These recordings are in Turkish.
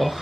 Oh.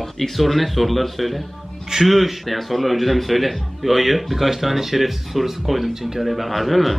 Oh. İlk soru ne? Soruları söyle. Çüş. Yani soruları önceden mi söyle? Hayır. Birkaç tane şerefsiz sorusu koydum çünkü araya ben. Harbi mi?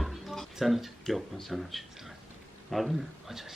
Sen aç. Yok lan sen aç. Sen aç. Harbi mi? Aç aç.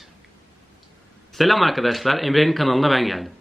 Selam arkadaşlar. Emre'nin kanalına ben geldim.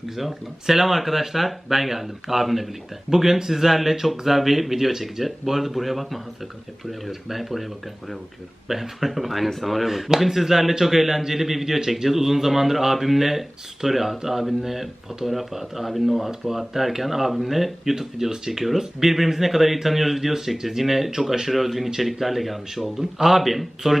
Güzel oldu lan. Selam arkadaşlar. Ben geldim. Abimle birlikte. Bugün sizlerle çok güzel bir video çekeceğiz. Bu arada buraya bakma ha sakın. Hep buraya bak. Ben hep oraya bakıyorum. Oraya bakıyorum. Ben hep oraya bakıyorum. Aynen sen oraya bak. Bugün sizlerle çok eğlenceli bir video çekeceğiz. Uzun zamandır abimle story at, abimle fotoğraf at, abimle o at, bu at derken abimle YouTube videosu çekiyoruz. Birbirimizi ne kadar iyi tanıyoruz videosu çekeceğiz. Yine çok aşırı özgün içeriklerle gelmiş oldum. Abim soru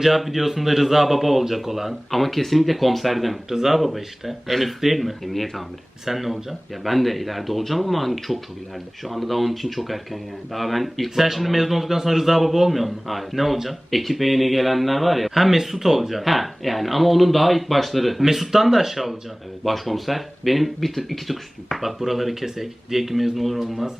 cevap videosunda Rıza Baba olacak olan. Ama kesinlikle komiser deme. Rıza Baba işte. En üst değil mi? Emniyet amiri. Sen ne olacaksın? Ya ben de ileride olacağım ama hani çok çok ileride. Şu anda daha onun için çok erken yani. Daha ben ilk Sen şimdi mezun olduktan sonra Rıza Baba olmuyor mu? Hayır. Ne olacaksın? Ekip yeni gelenler var ya. Ha Mesut olacaksın. Ha yani ama onun daha ilk başları. Mesut'tan da aşağı olacaksın. Evet, başkomiser. Benim bir tık iki tık üstüm. Bak buraları kesek. Diye ki mezun olur olmaz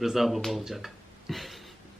Rıza Baba olacak.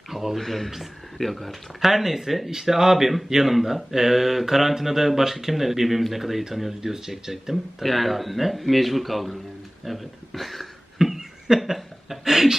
Havalı görmüşsün. Yok artık. Her neyse işte abim yanımda. Ee, karantinada başka kimle birbirimizi ne kadar iyi tanıyoruz videosu çekecektim. Tabii Yani abimle. mecbur kaldım yani. Evet.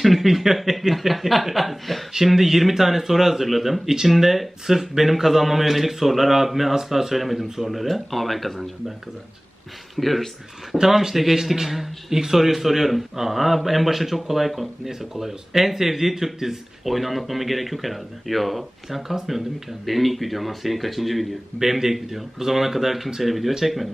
Şimdi videoya. Şimdi 20 tane soru hazırladım. İçinde sırf benim kazanmama yönelik sorular. Abime asla söylemedim soruları. Ama ben kazanacağım. Ben kazanacağım. Görürsün. Tamam işte geçtik. İlk soruyu soruyorum. Aa en başta çok kolay konu. Neyse kolay olsun. En sevdiği Türk dizisi. Oyunu anlatmama gerek yok herhalde. Yo. Sen kasmıyorsun değil mi kendini? Benim ilk videom ama senin kaçıncı videon? Benim de ilk video. Bu zamana kadar kimseyle video çekmedim.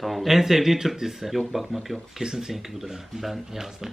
Tamam. En sevdiği Türk dizisi. Yok bakmak yok. Kesin seninki budur ha. Ben yazdım.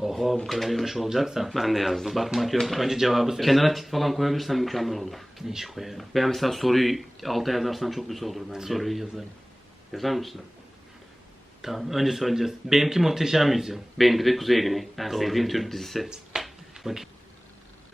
Oho bu kadar yavaş olacaksa. Ben de yazdım. Bakmak yok. Önce cevabı söyle. Kenara tik falan koyabilirsen mükemmel olur. İş koyarım. Veya mesela soruyu alta yazarsan çok güzel olur bence. Soruyu yazarım. Yazar mısın? Tamam önce söyleyeceğiz. Benimki Muhteşem Yüzyıl. Benimki de Kuzey Güney. En Doğru. sevdiğim Türk dizisi. Bakayım.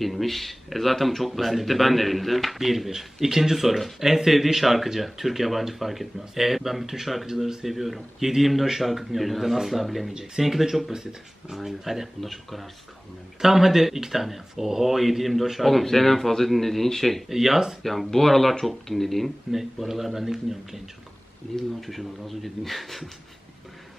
Bilmiş. E zaten bu çok Ben de basitti. bildim. Ben de bildim. 1-1. İkinci soru. En sevdiği şarkıcı. Türk yabancı fark etmez. E ben bütün şarkıcıları seviyorum. 7-24 şarkı dinliyorum. Biraz asla bilemeyecek. Seninki de çok basit. Aynen. Hadi. Bunda çok kararsız kaldım Emre. Tamam hadi iki tane yaz. Oho 7-24 şarkı. Oğlum senin en fazla dinlediğin şey. E, Yaz. Yani bu aralar çok dinlediğin. Ne? Bu aralar ben ne dinliyorum ki en çok? Neydi lan çocuğun adı? Az önce dinledim.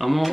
Ama o,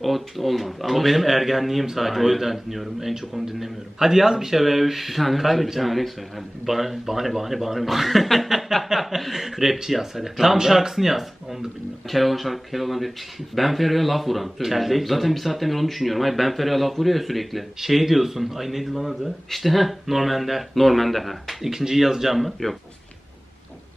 o olmaz. Ama o benim ergenliğim sadece. O Aynen. yüzden dinliyorum. En çok onu dinlemiyorum. Hadi yaz bir şey be. Üf. bir tane bir Kaybedeceğim. tane örnek söyle hadi. Bahane, bahane, bahane, bahane. Rapçi yaz hadi. Tam ben- şarkısını yaz. Onu da bilmiyorum. Keloğlan şarkı, Keloğlan rapçi. Ben Ferro'ya laf vuran. ki Zaten o. bir saatten beri onu düşünüyorum. Hayır Ben Ferro'ya laf vuruyor ya sürekli. Şey diyorsun. Ay neydi lan adı? İşte ha. Normender. Normalde ha. İkinciyi yazacağım mı? Yok.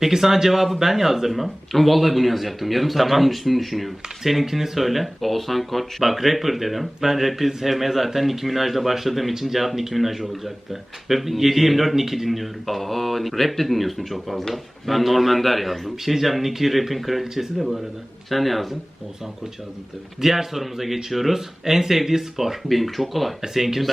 Peki sana cevabı ben yazdırmam. Ama vallahi bunu yazacaktım. Yarım saat Tamam. onun üstünü düşünüyorum. Seninkini söyle. Oğuzhan Koç. Bak rapper dedim. Ben rap'i sevmeye zaten Nicki Minaj'la başladığım için cevap Nicki Minaj olacaktı. Ve Nicki. 7-24 Nicki dinliyorum. Aa, ni- rap de dinliyorsun çok fazla. Ben Normender yazdım. Bir şey diyeceğim Nicki rap'in kraliçesi de bu arada. Sen ne yazdın? Oğuzhan Koç yazdım tabii. Diğer sorumuza geçiyoruz. En sevdiği spor. Benimki çok kolay. Ya seninkini ben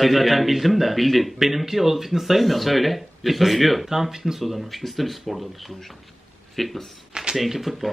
Senin zaten yani- bildim de. Bildin. Benimki o fitness sayılmıyor mu? Söyle. Ya Fitness- söylüyor. Tamam fitness o zaman. Fitness de bir spor dalı sonuçta. Fitness. Seninki futbol.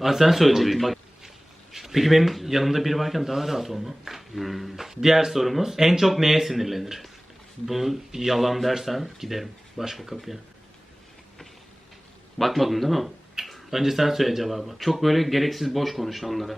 Aa, sen söyleyecektin bak. Peki benim yanımda biri varken daha rahat olma. Hmm. Diğer sorumuz. En çok neye sinirlenir? Bunu yalan dersen giderim başka kapıya. Bakmadın değil mi? Önce sen söyle cevabı. Çok böyle gereksiz boş konuşanlara.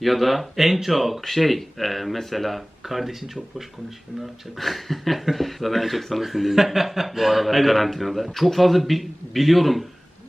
Ya da En çok. şey e, mesela Kardeşin çok boş konuşuyor. Ne yapacak? zaten en çok sana sinirleniyorum bu aralar karantinada. Çok fazla bi- biliyorum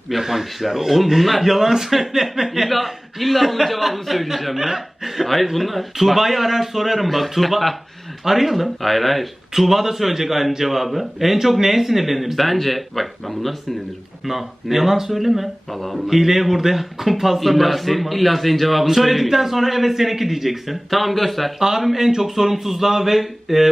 yapan kişiler. Oğlum bunlar yalan söyleme. illa illa onun cevabını söyleyeceğim ya. Hayır bunlar. Bak, Tuğba'yı arar sorarım bak. Tuğba Arayalım. hayır hayır. Tuğba da söyleyecek aynı cevabı. En çok neye sinirlenirsin? Bence bak ben bunlara sinirlenirim. Na. Ne? Yalan söyleme. Vallahi bunlar. Hileye hurdaya kumpasla İlla, başvurma. sen, illa senin cevabını Söyledikten söylemeyeceğim. sonra evet seninki diyeceksin. Tamam göster. Abim en çok sorumsuzluğa ve e,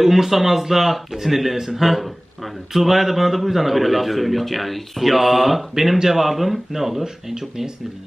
umursamazlığa Doğru. sinirlenirsin. Ha? Doğru. Aynen. Tuğba'ya da bana da bu yüzden haberi laf söylüyor. Hiç- Yani hiç Ya benim cevabım ne olur? En çok neye sinirlenirim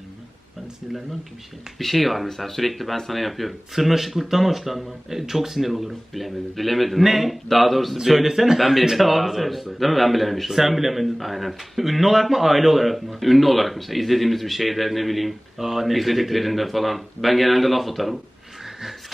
ben? Ben sinirlenmem ki bir şeye. Bir şey var mesela sürekli ben sana yapıyorum. Sırnaşıklıktan hoşlanmam. E, çok sinir olurum. Bilemedim. Bilemedim. Ne? oğlum. Daha doğrusu Söylesene. Ben bilemedim daha söyle. doğrusu. Değil mi? Ben bilememiş oldum. Sen bilemedin. Aynen. Ünlü olarak mı aile olarak mı? Ünlü olarak mesela izlediğimiz bir şeyde ne bileyim Aa ederim. izlediklerinde falan. Ben genelde laf atarım.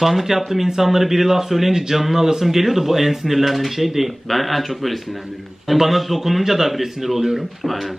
Fanlık yaptığım insanlara biri laf söyleyince canını alasım geliyordu. Bu en sinirlendiğim şey değil. Ben en çok böyle sinirlendiriyorum. Bana dokununca da bile sinir oluyorum. Aynen.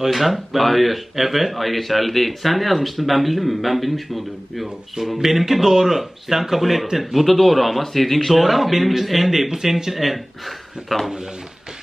O yüzden ben... Hayır. Evet. Ay geçerli değil. Sen ne yazmıştın? Ben bildim mi? Ben bilmiş mi oluyorum? Yok. Sorun Benimki falan. doğru. Sen kabul doğru. ettin. Bu da doğru ama sevdiğin kişiler Doğru ama benim için en değil. Bu senin için en. tamam hadi.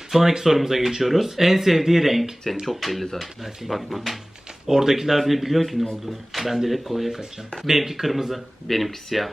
Sonraki sorumuza geçiyoruz. En sevdiği renk. Senin çok belli zaten. Ben seni Bakma. bilmiyorum. Oradakiler bile biliyor ki ne olduğunu. Ben direkt kolaya kaçacağım. Benimki kırmızı. Benimki siyah.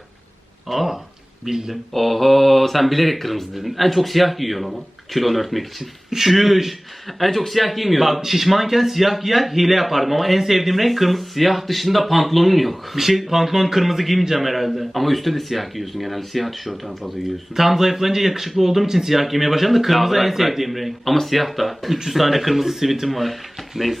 Aa, bildim. Oho sen bilerek kırmızı dedin. En çok siyah giyiyorsun ama. Kilonu örtmek için. Şüş. en çok siyah giymiyorum. Bak şişmanken siyah giyer hile yapardım ama en sevdiğim renk kırmızı. Siyah dışında pantolonun yok. Bir şey pantolon kırmızı giymeyeceğim herhalde. Ama üstte de siyah giyiyorsun genelde. Siyah tişört en fazla giyiyorsun. Tam zayıflayınca yakışıklı olduğum için siyah giymeye başladım da kırmızı Ya en bırak, bırak. sevdiğim renk. Ama siyah da. 300 tane kırmızı sivitim var. Neyse.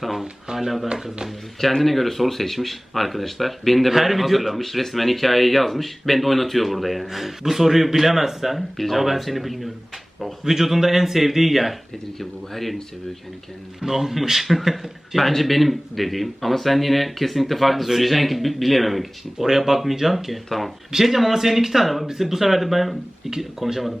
Tamam. Hala ben kazanıyorum. Kendine göre soru seçmiş arkadaşlar. Beni de Her video- hazırlamış. Resmen hikayeyi yazmış. Beni de oynatıyor burada yani. Bu soruyu bilemezsen Bileceğim. ama ben seni bilmiyorum. Oh. Vücudunda en sevdiği yer. Nedir ki bu? Her yerini seviyor kendi kendine. Ne olmuş? Bence benim dediğim. Ama sen yine kesinlikle farklı söyleyeceksin ki bi- bilememek için. Oraya bakmayacağım ki. Tamam. Bir şey diyeceğim ama senin iki tane var. Bu sefer de ben iki konuşamadım.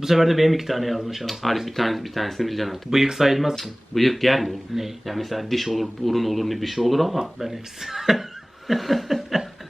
Bu sefer de benim iki tane yazma şansım. Hadi bir tane bir tanesini bileceksin artık. Bıyık sayılmaz mı? Bıyık yer mi oğlum? Ne? Yani mesela diş olur, burun olur, ne bir şey olur ama Ben hepsi.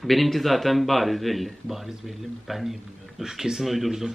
benimki zaten bariz belli. Bariz belli mi? Ben niye bilmiyorum. Üf kesin uydurdum.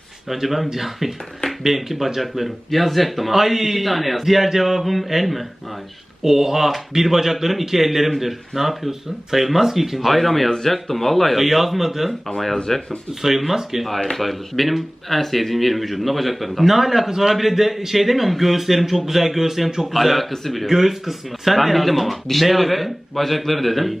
Önce ben mi vereyim? Benimki bacaklarım. Yazacaktım abi. Ay İki tane yaz. diğer cevabım el mi? Hayır. Oha! Bir bacaklarım iki ellerimdir. Ne yapıyorsun? Sayılmaz ki ikinci. Hayır ama yazacaktım. Vallahi E, yazacaktım. yazmadın. Ama yazacaktım. Sayılmaz ki. Hayır sayılır. Benim en sevdiğim yerim vücudumda bacaklarım. Ne alakası var? Bir de, şey demiyor mu? Göğüslerim çok güzel, göğüslerim çok güzel. Alakası biliyorum. Göğüs kısmı. Sen ben ne bildim yazdın? ama. Ne Dişleri yazdın? ve bacakları dedim. İyi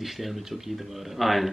dişlerim de çok iyiydi bu arada. Aynen.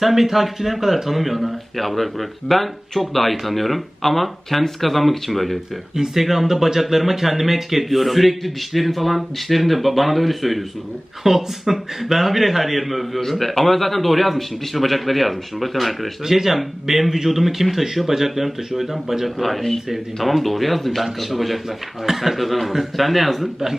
Sen beni takipçilerim kadar tanımıyorsun ha. Ya bırak bırak. Ben çok daha iyi tanıyorum ama kendisi kazanmak için böyle yapıyor. Instagram'da bacaklarıma kendime etiketliyorum. Sürekli dişlerin falan, dişlerin de ba- bana da öyle söylüyorsun ama. Olsun. Ben habire her yerimi övüyorum. İşte, ama zaten doğru yazmışım. Diş ve bacakları yazmışım. Bakın arkadaşlar. Bir şey diyeceğim. Benim vücudumu kim taşıyor? Bacaklarım taşıyor. O yüzden bacaklarım en sevdiğim. Tamam doğru yazdım. Ben Ben diş ve kazandım. bacaklar. Hayır sen kazanamadın. sen ne yazdın? Ben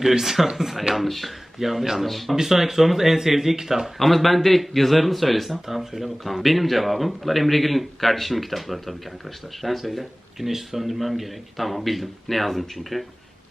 göğüs. Ha, yanlış. Yanlış, Yanlış. tamam. Bir sonraki sorumuz en sevdiği kitap. Ama ben direkt yazarını söylesem. Tamam söyle bakalım. Tamam. Benim cevabım. Bunlar Emre Gül'ün kardeşimin kitapları tabii ki arkadaşlar. Sen söyle. Güneşi söndürmem gerek. Tamam bildim. Ne yazdım çünkü.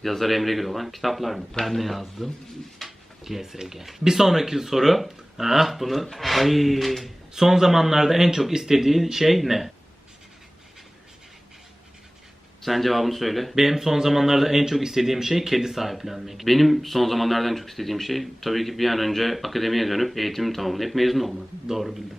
Yazar Emre Gül olan kitaplardı. Ben ne yazdım? CSG. Bir sonraki soru. Ah bunu. Ay. Son zamanlarda en çok istediği şey ne? Sen cevabını söyle. Benim son zamanlarda en çok istediğim şey kedi sahiplenmek. Benim son zamanlardan çok istediğim şey tabii ki bir an önce akademiye dönüp eğitimimi tamamlayıp mezun olmak. Doğru bildim.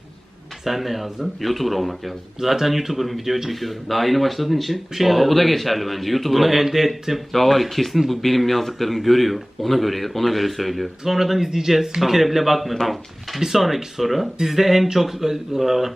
Sen ne yazdın? YouTuber olmak yazdım. Zaten YouTuber'ım video çekiyorum. Daha yeni başladığın için Bu şey- Aa, bu da geçerli bence. YouTuber Bunu olmak. elde ettim. Ya var ya kesin bu benim yazdıklarımı görüyor. Ona göre ona göre söylüyor. Sonradan izleyeceğiz. Tamam. Bir kere bile bakmadım. Tamam. Bir sonraki soru. Sizde en çok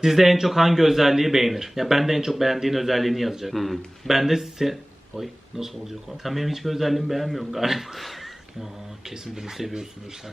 sizde en çok hangi özelliği beğenir? Ya bende en çok beğendiğin özelliğini yazacak. Hmm. Ben de size... Oy nasıl olacak o? Sen benim hiçbir özelliğimi beğenmiyorsun galiba. Aa, kesin bunu seviyorsundur sen.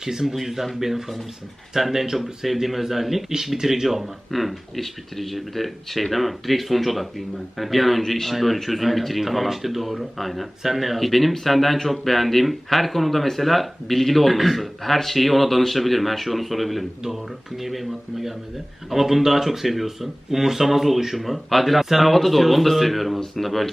Kesin bu yüzden benim fanımsın. Sende en çok sevdiğim özellik iş bitirici olma. Hmm. İş bitirici bir de şey değil mi? Direkt sonuç odaklıyım ben. Hani bir an önce işi Aynen, böyle çözeyim aynen. bitireyim tamam falan. işte doğru. Aynen. Sen ne yazdın? Benim senden çok beğendiğim her konuda mesela bilgili olması. her şeyi ona danışabilirim. Her şeyi ona sorabilirim. Doğru. Bu niye benim aklıma gelmedi? Ama bunu daha çok seviyorsun. Umursamaz oluşumu. Hadi lan Sen sen o da doğru. Onu da seviyorum aslında. Böyle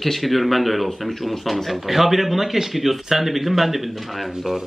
keşke diyorum ben de öyle olsam. Hiç umursamasam falan. Habire buna keşke diyorsun. Sen de bildin ben de bildim. Aynen doğru.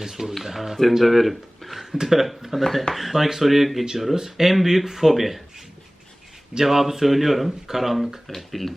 Ne soruydu ha? Seni döverim. Bana ne? Sonraki soruya geçiyoruz. En büyük fobi. Cevabı söylüyorum. Karanlık. Evet bildim.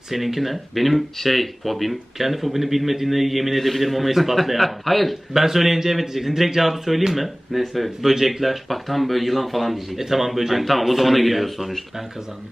Seninki ne? Benim şey fobim. Kendi fobini bilmediğine yemin edebilirim ama ispatlayamam. Hayır. ben söyleyince evet diyeceksin. Direkt cevabı söyleyeyim mi? Ne söyle. Böcekler. Bak tam böyle yılan falan diyecek. E tamam böcek. Yani tamam o da ona Sürüngen. giriyor sonuçta. Ben kazandım.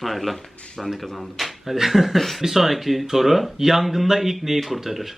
Hayır lan. Ben de kazandım. Hadi. bir sonraki soru. Yangında ilk neyi kurtarır?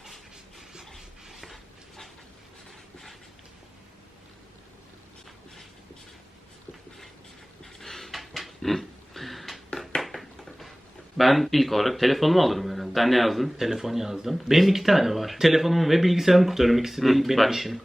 Ben ilk olarak telefonumu alırım herhalde. Sen ne yazdın? Telefon yazdım. Benim iki tane var. Telefonumu ve bilgisayarımı kurtarırım. İkisi de Hı, benim bak. işim.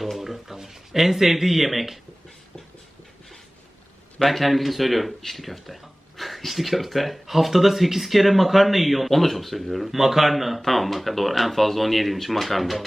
Doğru. Tamam. En sevdiği yemek. Ben kendimkini söylüyorum. İçli köfte. İçli köfte. Haftada 8 kere makarna yiyorsun. Onu da çok seviyorum. Makarna. Tamam makarna doğru. En fazla onu yediğim için makarna. Doğru.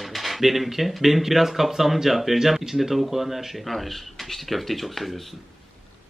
Benimki. Benimki biraz kapsamlı cevap vereceğim. İçinde tavuk olan her şey. Hayır. İçli köfteyi çok seviyorsun.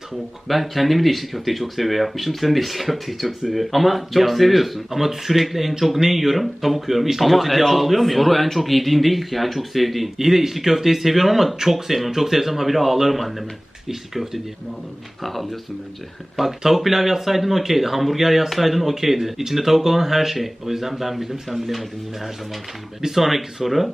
Tavuk. Ben kendimi de içli köfteyi çok seviyor yapmışım. Sen de içli köfteyi çok seviyor. Ama çok Yanlış. seviyorsun. Ama sürekli en çok ne yiyorum? Tavuk yiyorum. İçli Ama köfte diye ağlıyor muyum? soru en çok yediğin değil ki. En çok sevdiğin. İyi de içli köfteyi seviyorum ama çok sevmiyorum. Çok sevsem habire ağlarım anneme. İçli köfte diye. Ağlarım. Ağlıyorsun bence. Bak tavuk pilav yazsaydın okeydi. Hamburger yazsaydın okeydi. İçinde tavuk olan her şey. O yüzden ben bildim sen bilemedin yine her zamanki gibi. Bir sonraki soru.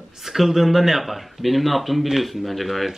Sıkıldığında ne yapar? Benim ne yaptığımı biliyorsun bence gayet.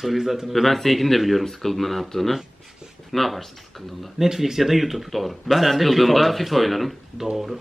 Soruyu zaten Ve ben seninkini de biliyorum sıkıldığında ne yaptığını. Ne yaparsın sıkıldığında? Netflix ya da YouTube. Doğru. Ben Sen sıkıldığımda FIFA oynarım. Doğru.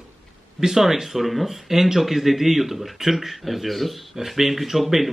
Bir sonraki sorumuz. En çok izlediği YouTuber. Türk Evet. yazıyoruz. Öf, benimki çok belli.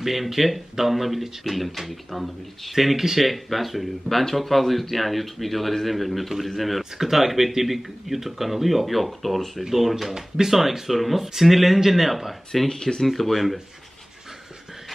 Benimki Damla Bilic. Bildim tabii ki Danla Bilic. Seninki şey. Ben söylüyorum. Ben çok fazla YouTube- yani YouTube videoları izlemiyorum. YouTuber izlemiyorum. Sıkı takip ettiği bir YouTube kanalı yok. Yok doğru söylüyorum. Doğru cevap. Bir sonraki sorumuz. Sinirlenince ne yapar? Seninki kesinlikle bu Emre.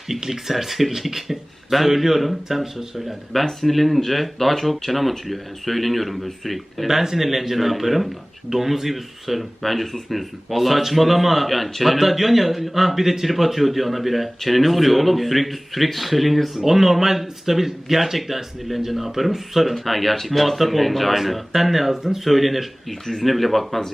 İtlik, serserilik. Ben- Söylüyorum. Sen bir söz söyle hadi. Ben sinirlenince daha çok çenem açılıyor yani söyleniyorum böyle sürekli. Ben sinirlenince ne Söyleniyorum yaparım? çok. Domuz gibi susarım. Bence susmuyorsun. Saçmalama. susmuyorsun. Yani çenene, Hatta diyorsun ya ah bir de trip atıyor diyor ona bire. çenene vuruyor Susuyorum oğlum diye. sürekli sürekli söyleniyorsun. O normal stabil gerçekten sinirlenince ne yaparım? Susarım. Ha gerçekten Muhatap sinirlenince aynen. Sen ne yazdın? Söylenir. Hiç yüzüne bile bakmaz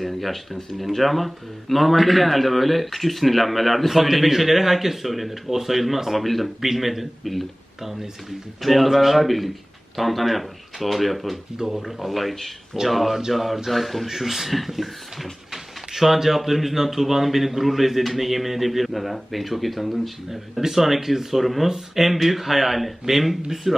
yani gerçekten sinirlenince ama normalde genelde böyle küçük sinirlenmelerde Ufak tefek söyleniyor. şeylere herkes söylenir. O sayılmaz. Ama bildim. Bilmedin. Bildim. Tamam neyse bildin. Ne Çoğunu yazmışım? beraber bildik. Tantana yapar. Doğru yaparım. Doğru. Allah hiç. Car car car konuşuruz. Şu an cevaplarım yüzünden Tuğba'nın beni gururla izlediğine yemin edebilirim. Neden? Beni çok iyi tanıdığın için. Evet. Bir sonraki sorumuz en büyük hayali. Benim bir sürü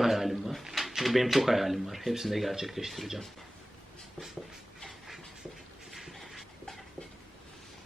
hayalim var. Çünkü benim çok hayalim var. Hepsini de gerçekleştireceğim.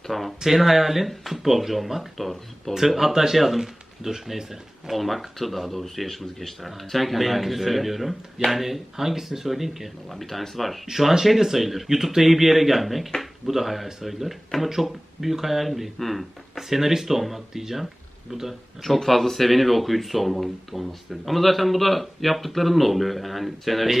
Tamam. Senin hayalin futbolcu olmak. Doğru. Futbol. Tı- hatta şey adım. Dur neyse. Olmak tı daha doğrusu yaşımız geçti artık. Aynen. Sen kendi Benimkini söyle. söylüyorum. Yani hangisini söyleyeyim ki? Valla bir tanesi var. Şu an şey de sayılır. YouTube'da iyi bir yere gelmek. Bu da hayal sayılır. Ama çok büyük hayalim değil. Hmm. Senarist olmak diyeceğim. Bu da Çok fazla seveni ve okuyucusu olmalı, olması dedim. Ama zaten bu da yaptıklarınla oluyor yani. Hani senarist E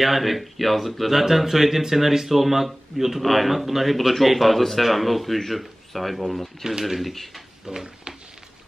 yani. ve yazdıkları Zaten da- söylediğim senarist olmak, YouTuber Aynen. olmak bunlar hep Bu da çok fazla seven ve okuyucu sahibi olması. İkimiz de bildik. Doğru.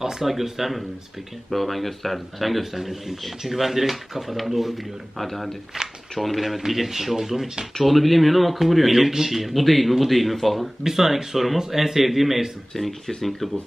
Asla göstermememiz peki. Böyle ben gösterdim. Sen göstermiyorsun hiç. Çünkü ben direkt kafadan doğru biliyorum. Hadi hadi. Çoğunu bilemedim. Bilir kişi olduğum için. Çoğunu bilemiyorsun ama kıvırıyorsun. Bilir Yok, bu- kişiyim. Bu, değil mi bu değil mi falan. Bir sonraki sorumuz en sevdiği mevsim. Seninki kesinlikle bu.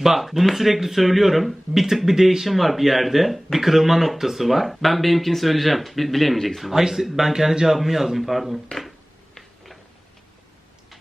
Bak bunu sürekli söylüyorum. Bir tık bir değişim var bir yerde. Bir kırılma noktası var. Ben benimkini söyleyeceğim. Bi- bilemeyeceksin. Ay bence. ben kendi cevabımı yazdım pardon.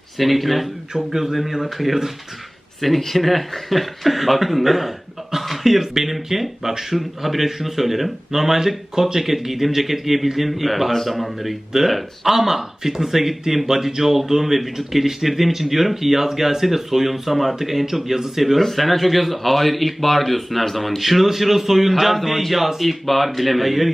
Seninkine, Göz- çok gözlerimi yana kayırdım. seninkine baktın değil mi? Hayır. Benimki bak şu habire şunu söylerim. Normalde kot ceket giydiğim, ceket giyebildiğim ilkbahar Evet. zamanlarıydı. Evet. Ama fitness'a gittiğim, bodyci olduğum ve vücut geliştirdiğim için diyorum ki yaz gelse de soyunsam artık en çok yazı seviyorum. Senden çok yaz... Hayır ilkbahar diyorsun her zaman için. Şırıl şırıl Her soyunacağım zaman diye için yaz. ilkbahar bilemedin. Hayır,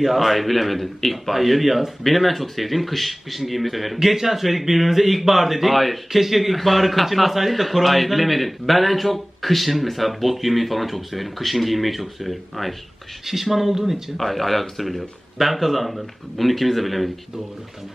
yaz. Hayır bilemedin. İlkbahar. Hayır yaz. Benim en çok sevdiğim kış. Kışın giymeyi severim. Geçen söyledik birbirimize ilkbahar dedik. Hayır. Keşke ilkbaharı kaçırmasaydık da koronadan... Hayır bilemedin. Ben en çok kışın mesela bot giymeyi falan çok severim. Kışın giymeyi çok severim. Hayır kış. Şişman olduğun için. Hayır alakası bile yok. Ben kazandım. Bunu ikimiz de bilemedik. Doğru tamam.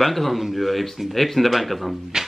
Ben kazandım diyor hepsinde. Hepsinde ben kazandım diyor.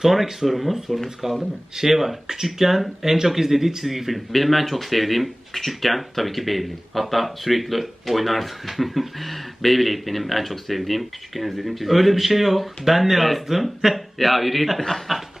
Sonraki sorumuz, sorumuz kaldı mı? Şey var, küçükken en çok izlediği çizgi film. Benim en çok sevdiğim küçükken tabii ki Beyblade. Hatta sürekli oynardım. Beyblade benim en çok sevdiğim, küçükken izlediğim çizgi Öyle film. bir şey yok. Ben ne yazdım? Ya yürü git.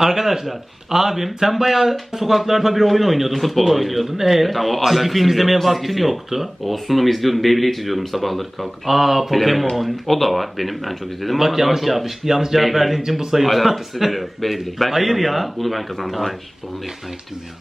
Arkadaşlar, abim sen bayağı sokaklarda bir oyun oynuyordun, futbol, Futbol oynuyordun. Ee, tamam, o çizgi film yok. izlemeye Çizgi vaktin film. yoktu. Olsun mu izliyordum, Beyblade izliyordum sabahları kalkıp. Aa Bilemedim. Pokemon. O da var benim en çok izlediğim Bak yanlış cevap. Yanlış cevap verdiğin için bu sayılmaz. Alakası bile yok. Beyblade. Ben Hayır ya. Bunu ben kazandım. Tamam. Hayır. Onu da ikna ettim ya.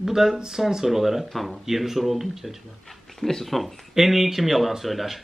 bu da son soru olarak. Tamam. 20 soru oldu mu ki acaba? Neyse son olsun. En iyi kim yalan söyler?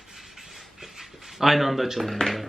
Aynı anda açalım bunları.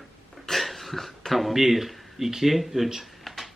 Tamam. 1, 2, 3.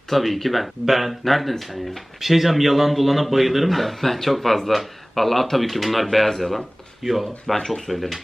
Tabii ki ben. Ben. Nereden sen ya? Bir şey diyeceğim yalan dolana bayılırım da. Ben çok fazla. Vallahi tabii ki bunlar beyaz yalan. Yo. Ben çok söylerim.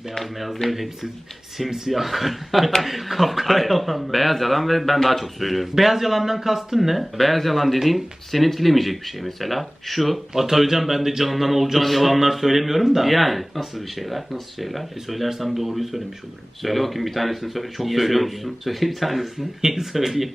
Beyaz beyaz değil hepsi Simsiyah kara. Kapkara Hayır. yalanlar. Beyaz yalan ve ben daha çok söylüyorum. Beyaz yalandan kastın ne? Beyaz yalan dediğin seni etkilemeyecek bir şey mesela. Şu Ataycan ben de canından olacağın yalanlar söylemiyorum da. yani nasıl bir şeyler? Nasıl şeyler? E söylersem doğruyu söylemiş olurum. Söyle bakayım bir tanesini söyle. Çok Niye söylüyor söyleyeyim? musun? Söyle bir tanesini. Niye söyleyeyim?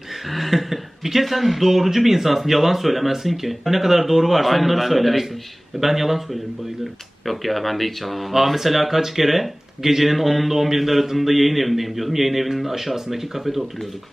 bir kere sen doğrucu bir insansın. Yalan söylemezsin ki. Ne kadar doğru varsa Aynen, onları ben söylersin. direkt- E Ben yalan söylerim bayılırım. Yok ya bende hiç yalan Aa olmaz. mesela kaç kere gecenin 10'unda 11'inde aradığında yayın evindeyim diyordum. Yayın evinin aşağısındaki kafede oturuyorduk.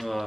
Aa,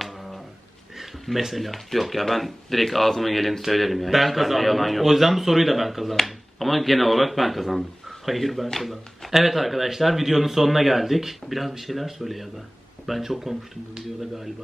Mesela. Yok ya ben direkt ağzıma geleni söylerim yani. Ben Hiç bende Yalan kazandım. yok. O yüzden bu soruyu da ben kazandım. Ama genel olarak ben kazandım. Hayır ben kazandım. Evet arkadaşlar videonun sonuna geldik. Biraz bir şeyler söyle ya da. Ben çok konuştum bu videoda galiba.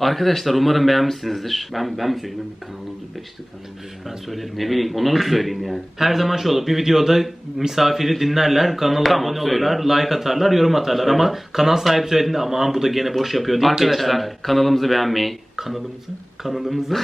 Arkadaşlar umarım beğenmişsinizdir. Ben ben mi söyleyeyim? Kanalımızı beşti kanalımızı. Ben söylerim Ne ya. bileyim onları söyleyeyim yani? Her zaman şu olur. Bir videoda misafiri dinlerler, kanala Tamam, abone olurlar, like atarlar, yorum atarlar. Söyle. Ama kanal sahibi söylediğinde aman bu da gene boş yapıyor deyip Arkadaşlar geçerler. kanalımızı beğenmeyi, Kanalımızı, kanalımızı.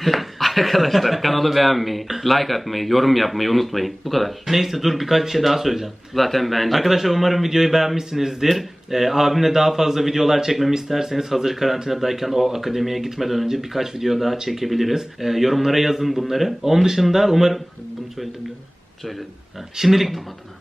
arkadaşlar kanalı beğenmeyi, like atmayı, yorum yapmayı unutmayın. Bu kadar. Neyse dur birkaç bir şey daha söyleyeceğim. Zaten bence Arkadaşlar umarım videoyu beğenmişsinizdir. Ee, abimle daha fazla videolar çekmemi isterseniz hazır karantinadayken o akademiye gitmeden önce birkaç video daha çekebiliriz. Ee, yorumlara yazın bunları. Onun dışında umarım... Bunu söyledim değil mi? söyledim. Ha. Şimdilik ha.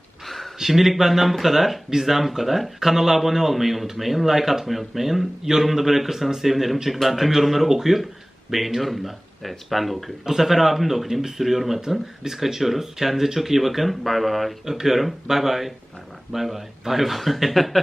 Şimdilik benden bu kadar. Bizden bu kadar. Kanala abone olmayı unutmayın. Like atmayı unutmayın. Yorumda bırakırsanız sevinirim. Çünkü ben tüm Evet. yorumları okuyup beğeniyorum da. Evet ben de okuyorum. Bu sefer abim de okuyayım. Bir sürü yorum atın. Biz kaçıyoruz. Kendinize çok iyi bakın. Bay bay. Öpüyorum. Bay bay. Bay bay. Bay bay. Bay bay.